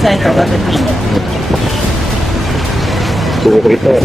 ใช่ค่ว่าเป็นผู้หญิงดูทวิตเตอร์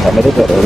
แต่ไม่ได้เกิดอะไร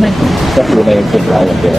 ไม่ก็คือในกลุ่มไลน์อย่างเดียว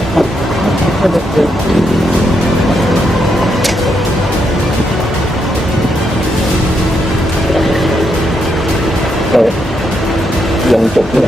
ยังจบที่ไหน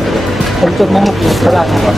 ผมจบม .6 ตลาดนะครับ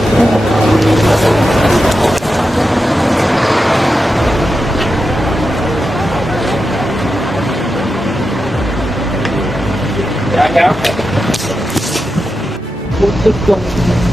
พูดถึงตรง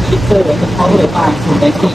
คิดเลยเขาเลยมาอยู่ในที่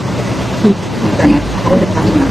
ที่แต่เขาจะทำงาน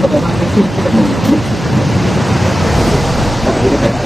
ก็แบบว่าในที่ที่เป็นร้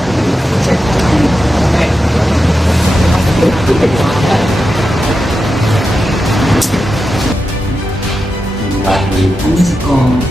านนี้อันนี้สกอร์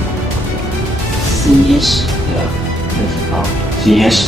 CH เหรอเป็นสตอ CH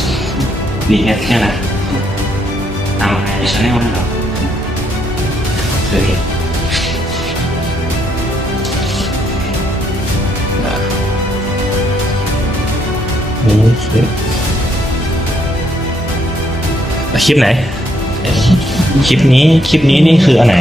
BS เนี่ยนะทำไฮชแนลนั่นเหรอเคยเห็นนี่คือคลิปไหน คลิปนี้ คลิปนี้นี่คืออันไหน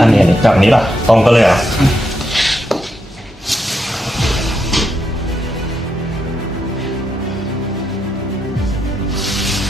อันนี้กับอันนี้ป่ะ ตรงกันเลยเหรอ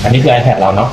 อันนี้คือ iPad เราเนาะ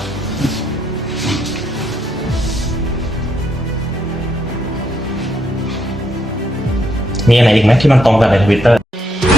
มีอันไหนอีกไหมที่มันตรงกันในทวิตเตอร์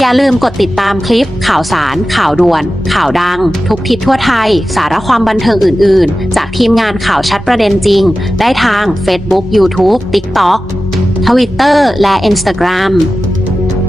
อย่าลืมกดติดตามคลิป ข่าวสาร ข่าวด่วน ข่าวดัง ทุกทิศทั่วไทย สาระความบันเทิงอื่น ๆ จากทีมงานข่าวชัดประเด็นจริง ได้ทาง Facebook YouTube TikTok Twitter และ Instagram